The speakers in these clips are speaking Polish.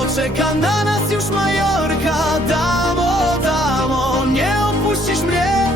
mio, czeka na nas już Majorka. Damo, damo, nie opuścisz mnie.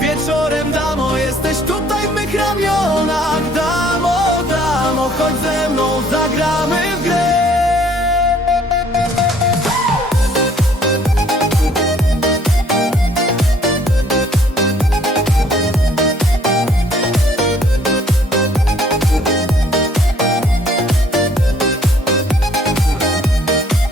Wieczorem, damo, jesteś tutaj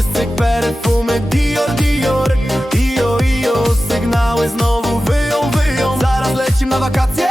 Wszyscy perfumy Dior, Dior Io, Io. Sygnały znowu wyją, wyją. Zaraz lecim na wakacje.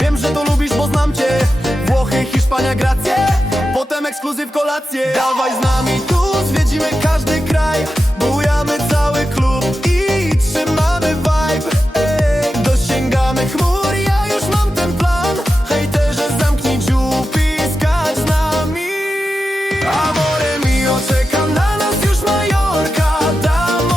Wiem, że to lubisz, bo znam cię. Włochy, Hiszpania, Gracje. Potem ekskluzyw kolację Dawaj z nami tu Zwiedzimy każdy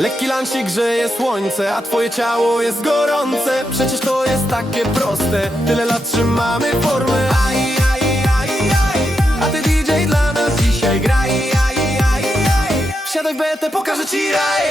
Lekki lansik grzeje słońce, a twoje ciało jest gorące. Przecież to jest takie proste, tyle lat trzymamy formę. Aj, aj, aj, aj, a ty DJ dla nas dzisiaj graj. Aj, aj, aj. Wsiadaj w betę, pokażę ci raj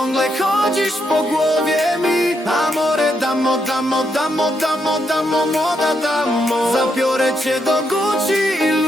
ciągle chodzisz po głowie mi. Amore, damo, damo, damo, damo, damo, młoda damo. Zabiorę cię do Gucci i